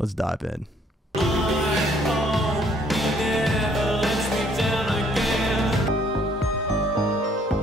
Let's dive in.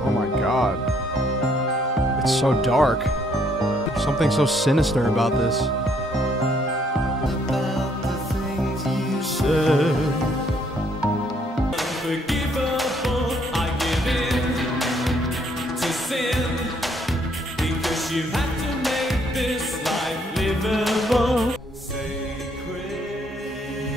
Oh my god. It's so dark. Something so sinister about this.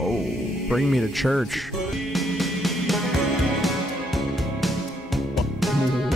Oh, bring me to church.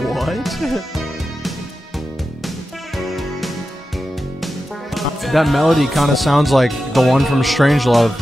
What? that melody kind of sounds like the one from Strangelove.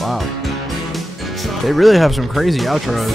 Wow. They really have some crazy outros.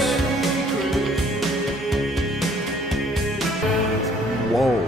Whoa.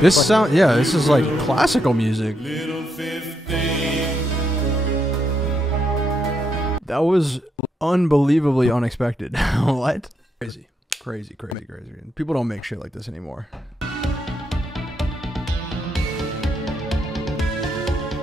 This sound, yeah, this is like classical music. That was unbelievably unexpected. what? Crazy, crazy, crazy, crazy. People don't make shit like this anymore.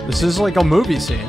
This is like a movie scene.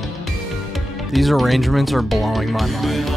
These arrangements are blowing my mind.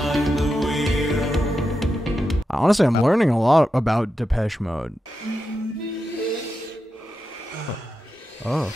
Honestly, I'm learning a lot about Depeche Mode. Oh.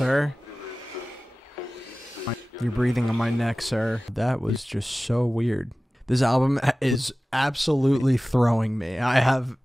Sir? You're breathing on my neck, sir. That was just so weird. This album is absolutely throwing me. I have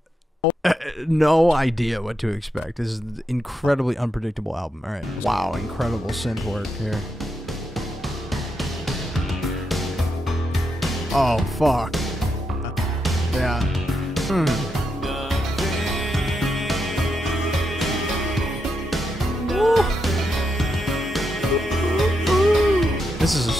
no idea what to expect. This is an incredibly unpredictable album. All right. Wow, incredible synth work here. Oh, fuck. Yeah. Hmm.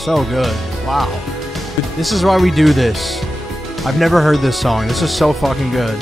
So good. Wow. This is why we do this. I've never heard this song. This is so fucking good.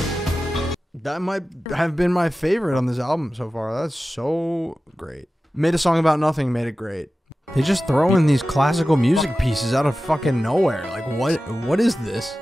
That might have been my favorite on this album so far. That's so great. Made a song about nothing, made it great. They just throw in these classical music pieces out of fucking nowhere. Like what what is this?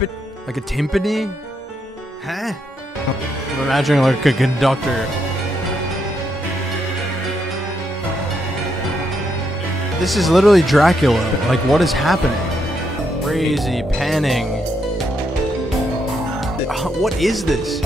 But like a timpani? Huh? I'm imagining like a conductor. This is literally Dracula. Like, what is happening? Crazy panning. Uh, What is this?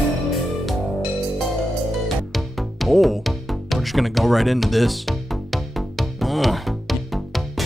Oh, we're just gonna go right into this. Oh.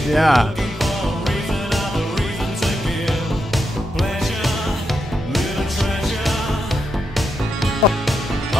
Yeah.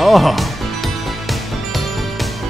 Oh.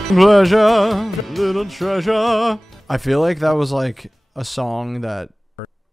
Pleasure, little treasure. I feel like that was like a song that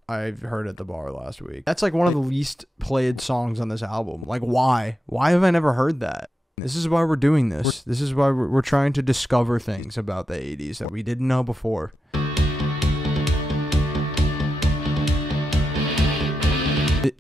I heard at the bar last week. That's like one of the least played songs on this album. Like, why? Why have I never heard that? This is why we're doing this. This is why we're, we're trying to discover things about the 80s that we didn't know before.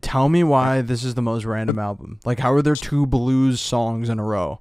Tell me why this is the most random album. Like, how are there two blues songs in a row?